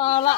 साला।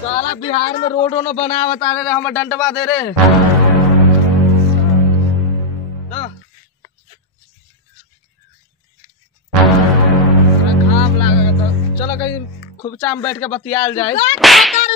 साला बिहार में रोड न बना बता रे हमर डंडवा दे रे। दा। साला घाम लागत चलो कहीं खुबचा में बैठ के बतियाल जाए।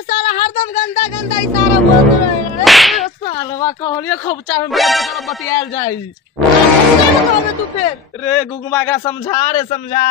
साला हरदम गंदा गंदा इशारा रहे सालवा कहलिए खुबचा में बैठ के बतियाल जाए। तू फिर? रे गुगमा का समझा रे समझा।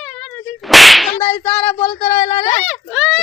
गंदा इशारा बोलते रहेला रे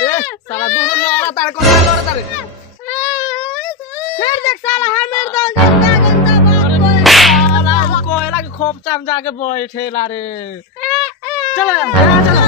रे साला दोनों लड़ा तारे को लड़ा तारे फिर देख साला हमें तो गंदा गंदा बात बोल साला कोयला के खोपचा में जाके बैठे ला रे चलो चलो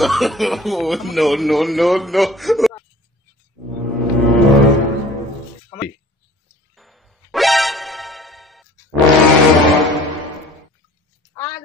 Oh, no, no, no,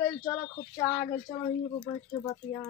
गइल चलो खूब आ गइल चलो यहीं पे बैठ के बतिया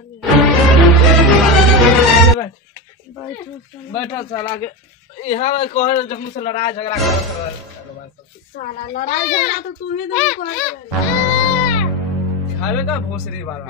बैठो। साला के यहाँ में कहे जब मुझसे लड़ाई झगड़ा रहे साला लड़ाई झगड़ा तो तू ही दोनों कर रहे खावे का भोसरी वाला?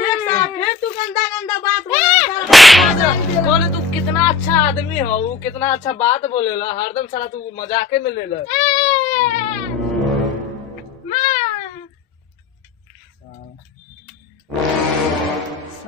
देख साला फिर तू गंदा गंदा बात बोल बोले तू कितना अच्छा आदमी हो कितना अच्छा बात बोलेला हरदम साला तू मजाके में लेला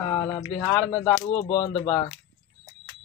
साला बिहार में दारुओ बंद बा।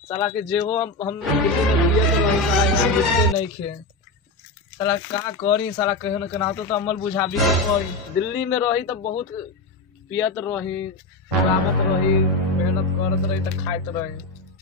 साला के जेहो हम हम दिल्ली में पिए तो रही साला यहाँ मिलते नहीं खे। साला का करी साला कहीं ना कहीं तो अमल बुझाबी के पड़ी दिल्ली में रही तो बहुत पियत रही रामत रही मेहनत करत रही तो खाइत रही।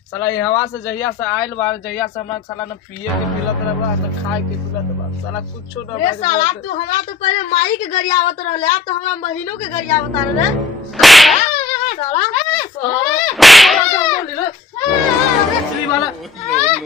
साला यहाँ से जहिया से आयल बा जहिया से हमरा साला न पिए के मिलत रहा न खाए के मिलत बा। साला कुछो न रे साला तू हमरा तो पहले माई के गरियावत रहले अब तो हमरा महीनों के गरियावत आ रे साला।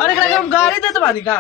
अरे हम गाड़ी देत बानी का?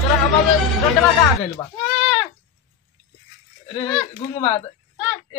चला हमारे डंडवा कहाँ गए बा? अरे गुंगमा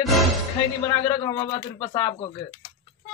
एक खैनी बना के रख हमारे बात पेशाब क के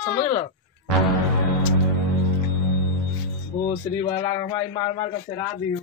समझ लो भोसरी वाला हमारी मार मार के चरा दियो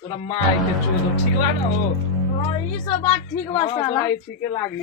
तोरा मार के चोदो ठीक बा ना हो? हाँ ई सब बात ठीक बा हाँ, साला। तोरा ई ठीके लागी।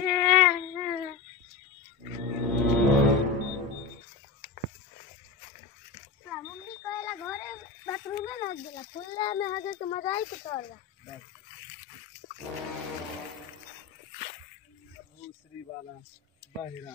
मम्मी कहेला घरे बाथरूम में रख देला खुला में हगे के मज़ा ही कुछ और बा। भोसरी वाला बहिरा।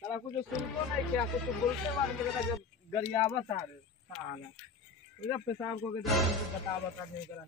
साला कुछ सुनतो नहीं क्या कुछ बोलते वाले मेरा जब गरियावत आ रे साला इधर पेशाब को के बता बता नहीं करा।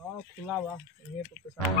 हाँ खुला बा ये तो पेशाब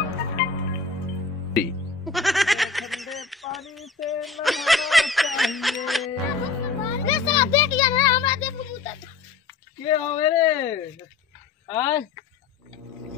ठंडे पानी से नहाना चाहिए। रे साला देख यार हमरा देख मुता के होवे रे? आय।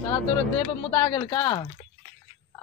साला तोरे देह पे मुता गेल का?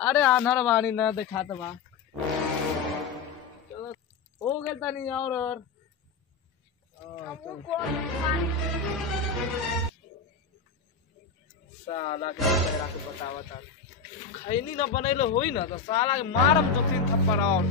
अरे आन्हर बानी न देखात बा। चलो हो गेल तनी और और। हाँ। साला के तेरा के बतावा ता खैनी न बनैले होई न त साला के मारम दो तीन थप्पड़ और।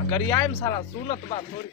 आ गरियाम साला सुनत बा थोड़ी।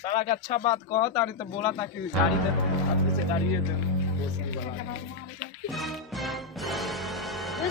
साला के अच्छा बात कहता नहीं तो बोला था कि गाड़ी दे अपने से गाड़ी दे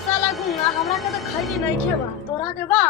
साला गुंगा हमरा के तो खैनी नहीं खेबा तोरा के बा।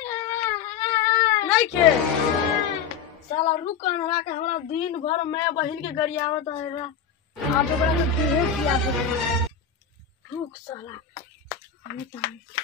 नहीं खे साला रुक अनहरा के हमरा दिन भर मैं बहन के गरियावत रहेला आज ओकरा के देहे किया से रुक साला।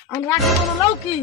तो के लौकी।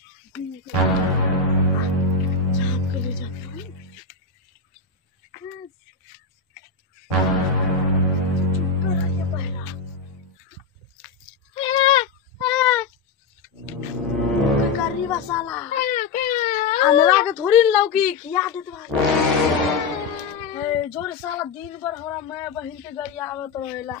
ज़ोर साला दिन भर हमारा मैं बहन के गरिया आवत रहेला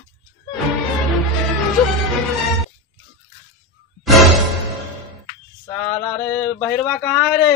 साला रे बहिरवा कहाँ है रे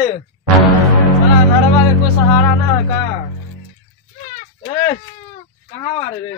साला के कोई सहारा ना है का ए कहाँ आ रे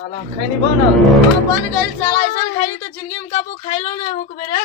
साला खैनी बनल। हम बन गइल साला ऐसन खाई तो ज़िंदगी में कबो खाइलो नहीं होकबे रे।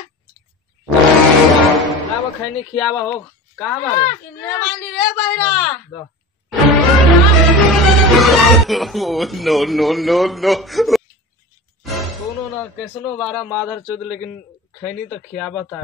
लावा खैनी खियावा हो कहाँ मारे इन्ने बानी रे बहिरा। दो no, no, no, no. ना कैसनो बारा माधर चोद लेकिन खैनी तो खियाबत आ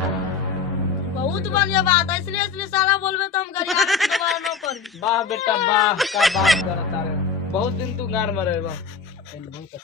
बहुत बढ़िया बात है इसलिए इसलिए साला बोलबे तो हम गरिया के दोबारा न करी वाह बेटा वाह का बात करत रे बहुत दिन तू गार में रहे बा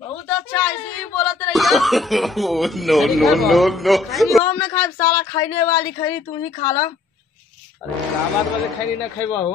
बहुत अच्छा ऐसे ही बोलत रहिए Oh, no, no, no, no. हम न खाए साला खाने वाली खैनी तू ही खा ला। अरे का वाले खैनी ना खैबा हो?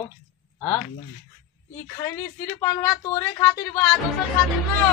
हाँ ई खैनी सिर्फ़ हमरा तोरे खातिर बा दोसर खातिर ना।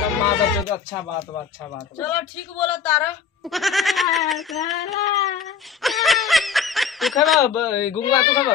सब माधर चोद अच्छा बात बा अच्छा बात चलो ठीक बोला तारा। तू खेबा गुंगा तू खेबा?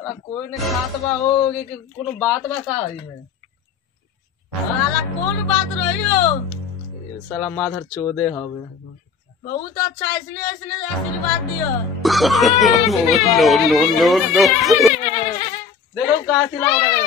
साला कोई ने खात बा हो कि कोनो बात बा का इमे साला कौन बात रही हो? साला माधर चोदे हवे। बहुत अच्छा इसने इसने आशीर्वाद दिया। No, no, no, no. देखो का सिला हो रहा है।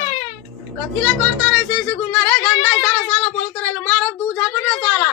कथी करता रहे ऐसे ऐसे गुंगा रे? गंदा सारा साला बोलते रहे मारो दू झापड़ ना साला।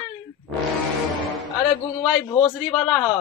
अरे गुंगवाई भोसरी वाला है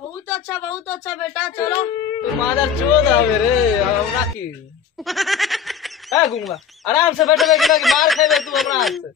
बहुत अच्छा बहुत अच्छा बेटा चलो। मादर चोद हवे रे हमरा की? ए आराम से बैठे कि ना कि मार खेबे तू हमरा हाथ से।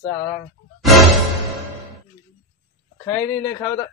साला खैनी नहीं खाओ तो।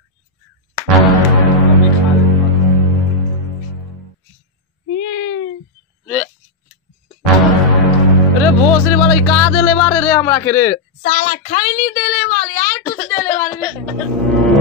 अरे भोसरी वाला का देले बारे रे हमरा के रे? साला खैनी देले वाली यार कुछ देले वाली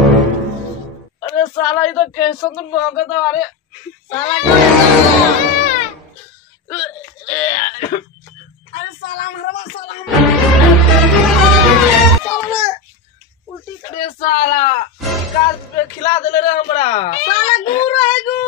अरे साला ई तो कैसन तो महँगा था अरे साला अरे साला मरवा साला साला उल्टी अरे साला का खिला देले रे हमरा। साला गू रहे गू।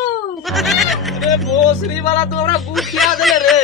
अरे भोसरी वाला तो हमरा गुड़ खिया देले रे।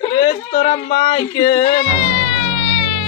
अरे तोरा माई के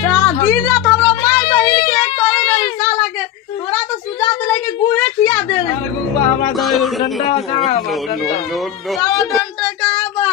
साला दिन रात हमरा माय बहिन के करे रही साला के तोरा तो सुझा के गुहे खिया दे रे अरे हमरा तो एगो डंडा कहाँ बा No, no, डंडा। no, no. का बा।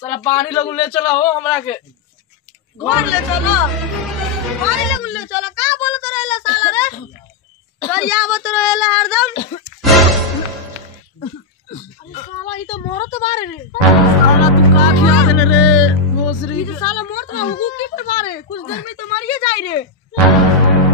साला पानी लगू ले चला हो हमरा के। घर ले चलो। पानी ले ले चलो। का बोलत रहेला साला रे? गरियावत रहेला हरदम। साला ई तो मरत बारे रे। साला तू का खिया देले रे भोसरी ई तो साला मरत बा हुकू की पर बारे। कुछ देर में तो मरिए जाई रे।